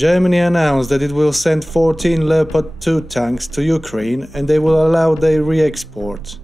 Germany announced that it will send 14 Leopard 2 tanks to Ukraine and they will allow their re-export.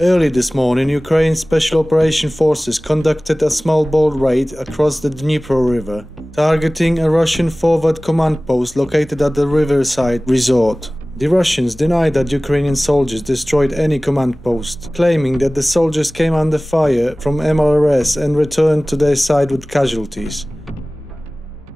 Early this morning, Ukraine's Special Operation Forces conducted a small bold raid across the Dnipro River, targeting a Russian forward command post located at the riverside resort. The Russians denied that Ukrainian soldiers destroyed any command post, claiming that the soldiers came under fire from MLRS and returned to their side with casualties.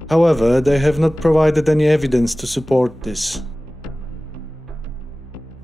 However, they have not provided any evidence to support this.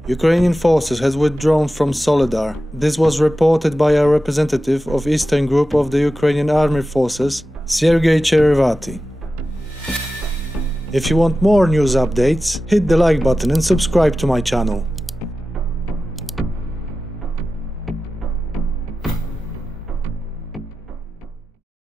Ukrainian forces has withdrawn from Soledar. This was reported by a representative of Eastern Group of the Ukrainian Army Forces, Sergei Cherevati. If you want more news updates, hit the like button and subscribe to my channel.